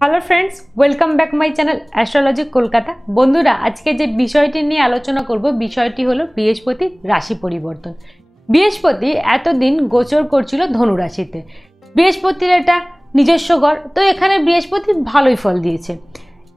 Hello friends welcome back my channel astrology Kolkata বন্ধুরা, আজকে যে বিষয়টি নিয়ে আলোচনা করব, বিষয়টি হলো বৃহস্পতি রাশি পরিবর্তন। বৃহস্পতি এতদিন গোচর করছিল ধনু রাশিতে। বৃহস্পতির এটা নিজস্ব ঘর, তো এখানে বৃহস্পতি ভালোই ফল দিয়েছে।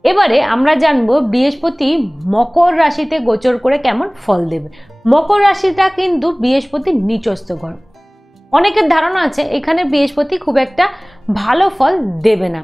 এবারে আমরা জানব বৃহস্পতি মকর রাশিতে গোচর করে কেমন ফল দেবে। মকর রাশিটা কিন্তু বৃহস্পতির নিচস্থ ঘর। অনেকের ধারণা আছে, এখানে বৃহস্পতি খুব একটা ভালো ফল দেবে না।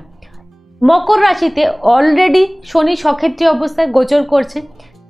মকর রাশিতে অলরেডি শনি সক্ষেত্রী অবস্থায় গোচর করছে।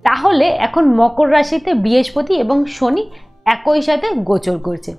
তাহলে এখন মকর রাশিতে বৃহস্পতি এবং শনি একই সাথে গোচর করছে।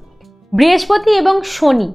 বৃহস্পতি এবং শনি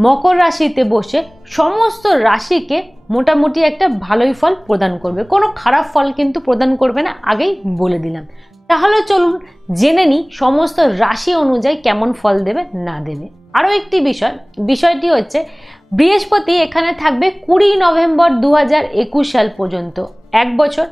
মকর রাশিতে বসে সমস্ত রাশিকে মোটামুটি একটা ভালোই ফল প্রদান করবে। কোনো খারাপ ফল কিন্তু প্রদান করবে না, আগেই বলে দিলাম। তাহলে চলুন জেনে নিই সমস্ত রাশি অনুযায়ী কেমন ফল দেবে, না দেবে। আরও একটি বিষয়, বিষয়টি হচ্ছে বৃহস্পতি এখানে থাকবে কুড়ি নভেম্বর দু হাজার একুশ সাল পর্যন্ত। এক বছর।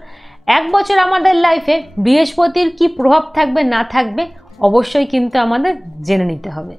এক বছর আমাদের লাইফে বৃহস্পতির কি প্রভাব থাকবে, না থাকবে, অবশ্যই কিন্তু আমাদের জেনে নিতে হবে।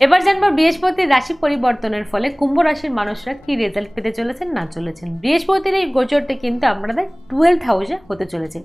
এবার জানব বৃহস্পতির রাশি পরিবর্তনের ফলে কুম্ভ রাশির মানুষরা কি রেজাল্ট পেতে চলেছেন, না চলেছেন। বৃহস্পতির এই গোচরটি কিন্তু আপনাদের টুয়েলভ হাউসে হতে চলেছে।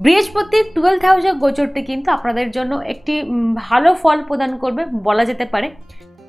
বৃহস্পতির টুয়েলভ হাউসে গোচরটি কিন্তু আপনাদের জন্য একটি ভালো ফল প্রদান করবে বলা যেতে পারে।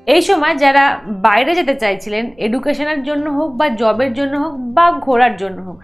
এই সময় যারা বাইরে যেতে চাইছিলেন এডুকেশনের জন্য হোক বা জবের জন্য হোক বা ঘোরার জন্য হোক,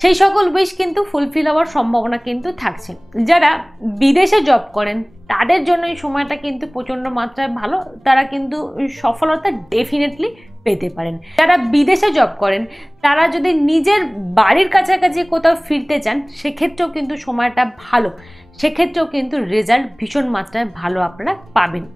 সেই সকল উইশ কিন্তু ফুলফিল হওয়ার সম্ভাবনা কিন্তু থাকছে। যারা বিদেশে জব করেন, তাদের জন্য এই সময়টা কিন্তু প্রচণ্ড মাত্রায় ভালো। তারা কিন্তু সফলতা ডেফিনেটলি পেতে পারেন। যারা বিদেশে জব করেন, তারা যদি নিজের বাড়ির কাছাকাছি কোথাও ফিরতে চান, সেক্ষেত্রেও কিন্তু সময়টা ভালো। সেক্ষেত্রেও কিন্তু রেজাল্ট ভীষণ মাত্রায় ভালো আপনারা পাবেন।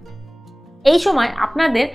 এই সময় আপনাদের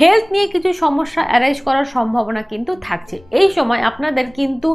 হেলথ নিয়ে কিছু সমস্যা অ্যারাইজ করার সম্ভাবনা কিন্তু থাকছে। এই সময় আপনাদের কিন্তু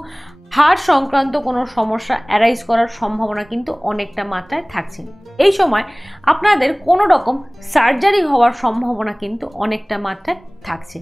হাড় সংক্রান্ত কোনো সমস্যা অ্যারাইজ করার সম্ভাবনা কিন্তু অনেকটা মাত্রায় থাকছে। এই সময় আপনাদের কোনো রকম সার্জারি হওয়ার সম্ভাবনা কিন্তু অনেকটা মাত্রায় থাকছে।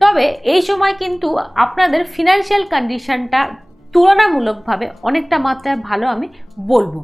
তবে এই সময় কিন্তু আপনাদের ফিনান্সিয়াল কন্ডিশনটা তুলনামূলকভাবে অনেকটা মাত্রায় ভালো আমি বলব।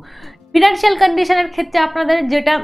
ফিনান্সিয়াল কন্ডিশনের ক্ষেত্রে আপনাদের যেটা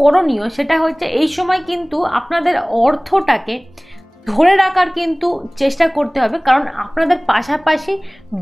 করণীয় সেটা হচ্ছে এই সময় কিন্তু আপনাদের অর্থটাকে ধরে রাখার কিন্তু চেষ্টা করতে হবে। কারণ আপনাদের পাশাপাশি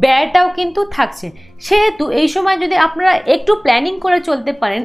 ব্যয়টাও কিন্তু থাকছে। সেহেতু এই সময় যদি আপনারা একটু প্ল্যানিং করে চলতে পারেন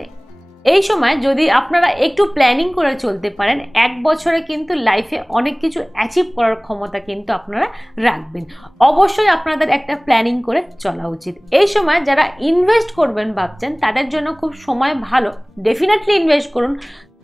এই সময় যদি আপনারা একটু প্ল্যানিং করে চলতে পারেন, এক বছরে কিন্তু লাইফে অনেক কিছু অ্যাচিভ করার ক্ষমতা কিন্তু আপনারা রাখবেন। অবশ্যই আপনাদের একটা প্ল্যানিং করে চলা উচিত। এই সময় যারা ইনভেস্ট করবেন ভাবছেন, তাদের জন্য খুব সময় ভালো। ডেফিনেটলি ইনভেস্ট করুন।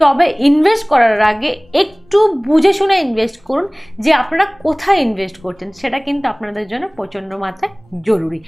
তবে ইনভেস্ট করার আগে একটু বুঝে শুনে ইনভেস্ট করুন যে আপনারা কোথায় ইনভেস্ট করছেন, সেটা কিন্তু আপনাদের জন্য প্রচণ্ড মাত্রায় জরুরি।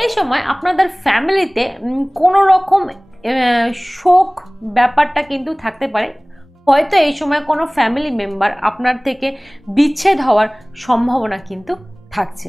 এই সময় আপনাদের ফ্যামিলিতে কোনো রকম শোক ব্যাপারটা কিন্তু থাকতে পারে। হয়তো এই সময় কোনো ফ্যামিলি মেম্বার আপনার থেকে বিচ্ছেদ হওয়ার সম্ভাবনা কিন্তু থাকছে।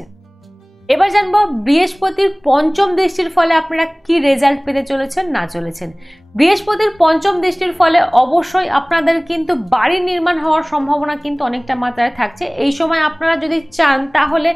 এবার জানব বৃহস্পতির পঞ্চম দৃষ্টির ফলে আপনারা কি রেজাল্ট পেতে চলেছেন, না চলেছেন। বৃহস্পতির পঞ্চম দৃষ্টির ফলে অবশ্যই আপনাদের কিন্তু বাড়ি নির্মাণ হওয়ার সম্ভাবনা কিন্তু অনেকটা মাত্রায় থাকছে। এই সময় আপনারা যদি চান তাহলে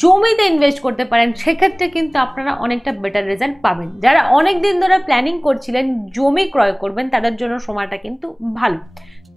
জমিতে ইনভেস্ট করতে পারেন, সেক্ষেত্রে কিন্তু আপনারা অনেকটা বেটার রেজাল্ট পাবেন। যারা অনেক দিন ধরে প্ল্যানিং করছিলেন জমি ক্রয় করবেন, তাদের জন্য সময়টা কিন্তু ভালো।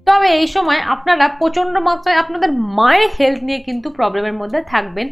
তবে এই সময় আপনারা প্রচণ্ড মাত্রায় আপনাদের মায়ের হেলথ নিয়ে কিন্তু প্রবলেমের মধ্যে থাকবেন।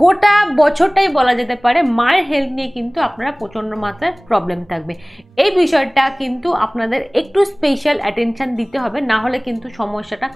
গোটা বছরটাই বলা যেতে পারে মায়ের হেলথ নিয়ে কিন্তু আপনারা প্রচণ্ড মাত্রায় প্রবলেম থাকবে। এই বিষয়টা কিন্তু আপনাদের একটু স্পেশাল অ্যাটেনশান দিতে হবে, না হলে কিন্তু সমস্যাটা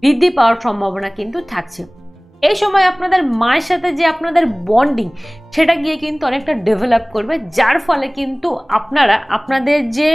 বৃদ্ধি পাওয়ার সম্ভাবনা কিন্তু থাকছে। এই সময় আপনাদের মায়ের সাথে যে আপনাদের বন্ডিং সেটা গিয়ে কিন্তু অনেকটা ডেভেলপ করবে, যার ফলে কিন্তু আপনারা, আপনাদের যে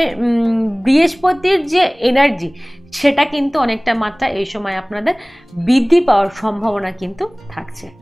বৃহস্পতির যে এনার্জি সেটা কিন্তু অনেকটা মাত্রা এই সময় আপনাদের বৃদ্ধি পাওয়ার সম্ভাবনা কিন্তু থাকছে।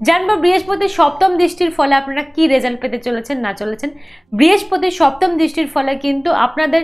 জানব বৃহস্পতির সপ্তম দৃষ্টির ফলে আপনারা কি রেজাল্ট পেতে চলেছেন, না চলেছেন। বৃহস্পতির সপ্তম দৃষ্টির ফলে কিন্তু আপনাদের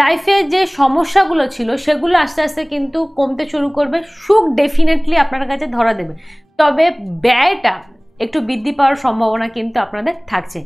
লাইফে যে সমস্যাগুলো ছিল, সেগুলো আস্তে আস্তে কিন্তু কমতে শুরু করবে। সুখ ডেফিনেটলি আপনার কাছে ধরা দেবে। তবে ব্যয়টা একটু বৃদ্ধি পাওয়ার সম্ভাবনা কিন্তু আপনাদের থাকছে।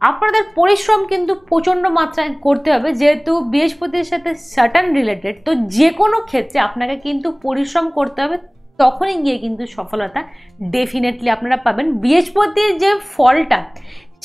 আপনাদের পরিশ্রম কিন্তু প্রচণ্ড মাত্রায় করতে হবে। যেহেতু বৃহস্পতির সাথে সাটান রিলেটেড তো যে কোনো ক্ষেত্রে আপনাকে কিন্তু পরিশ্রম করতে হবে তখনই গিয়ে কিন্তু সফলতা ডেফিনেটলি আপনারা পাবেন। বৃহস্পতির যে ফলটা,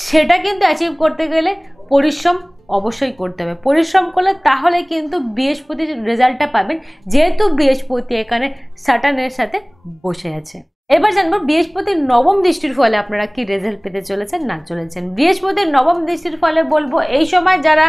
সেটা কিন্তু অ্যাচিভ করতে গেলে পরিশ্রম অবশ্যই করতে হবে। পরিশ্রম করলে তাহলে কিন্তু বৃহস্পতির রেজাল্টটা পাবেন। যেহেতু বৃহস্পতি এখানে সাটানের সাথে বসে আছে। এবার জানব বৃহস্পতির নবম দৃষ্টির ফলে আপনারা কি রেজাল্ট পেতে চলেছেন, না চলেছেন? বৃহস্পতির নবম দৃষ্টির ফলে বলব, এই সময় যারা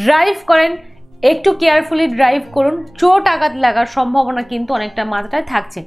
ড্রাইভ করেন একটু কেয়ারফুলি ড্রাইভ করুন, চোট আঘাত লাগার সম্ভাবনা কিন্তু অনেকটা মাত্রায় থাকছে।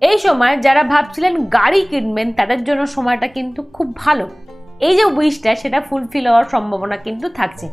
এই সময় যারা ভাবছিলেন গাড়ি কিনবেন, তাদের জন্য সময়টা কিন্তু খুব ভালো। এই যে উইশটা সেটা ফুলফিল হওয়ার সম্ভাবনা কিন্তু থাকছে।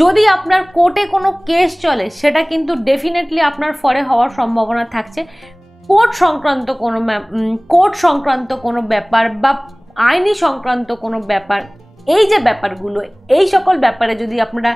যদি আপনার কোর্টে কোনো কেস চলে, সেটা কিন্তু ডেফিনেটলি আপনার ফরে হওয়ার সম্ভাবনা থাকছে। কোর্ট সংক্রান্ত কোনো কোর্ট সংক্রান্ত কোনো ব্যাপার বা আইনি সংক্রান্ত কোনো ব্যাপার এই যে ব্যাপারগুলো, এই সকল ব্যাপারে যদি আপনারা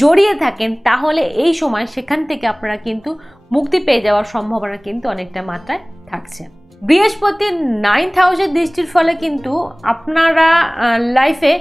জড়িয়ে থাকেন, তাহলে এই সময় সেখান থেকে আপনারা কিন্তু মুক্তি পেয়ে যাওয়ার সম্ভাবনা কিন্তু অনেকটা মাত্রায় থাকছে। বৃহস্পতির নাইন্থ হাউসের দৃষ্টির ফলে কিন্তু আপনারা লাইফে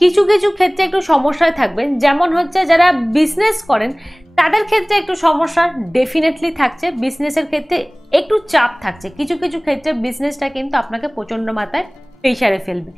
কিছু কিছু ক্ষেত্রে একটু সমস্যায় থাকবেন। যেমন হচ্ছে যারা বিজনেস করেন, তাদের ক্ষেত্রে একটু সমস্যা ডেফিনেটলি থাকছে। বিজনেসের ক্ষেত্রে একটু চাপ থাকছে। কিছু কিছু ক্ষেত্রে বিজনেসটা কিন্তু আপনাকে প্রচণ্ড মাত্রায় প্রেশারে ফেলবে।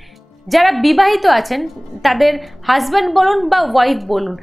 যারা বিবাহিত আছেন, তাদের হাজব্যান্ড বলুন বা ওয়াইফ বলুন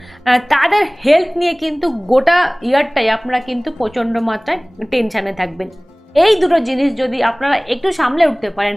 তাদের হেলথ নিয়ে কিন্তু গোটা ইয়ারটাই আপনারা কিন্তু প্রচণ্ড মাত্রায় টেনশানে থাকবেন। এই দুটো জিনিস যদি আপনারা একটু সামলে উঠতে পারেন,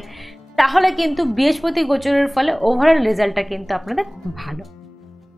তাহলে কিন্তু বৃহস্পতি গোচরের ফলে ওভারঅল রেজাল্টটা কিন্তু আপনাদের ভালো।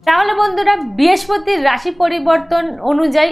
তাহলে বন্ধুরা, বৃহস্পতির রাশি পরিবর্তন অনুযায়ী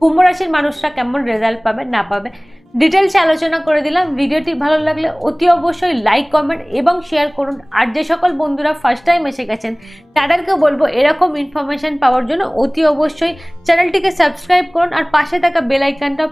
কুম্ভ রাশির মানুষরা কেমন রেজাল্ট পাবে, না পাবে ডিটেলসে আলোচনা করে দিলাম। ভিডিওটি ভালো লাগলে অতি অবশ্যই লাইক কমেন্ট এবং শেয়ার করুন। আর যে সকল বন্ধুরা ফার্স্ট টাইম এসে গেছেন তাদেরকে বলব এরকম ইনফরমেশান পাওয়ার জন্য অতি অবশ্যই চ্যানেলটিকে সাবস্ক্রাইব করুন আর পাশে থাকা বেল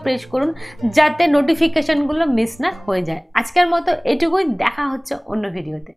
প্রেস করুন যাতে নোটিফিকেশানগুলো মিস না হয়ে যায়। আজকের মতো এটুকুই। দেখা হচ্ছে অন্য ভিডিওতে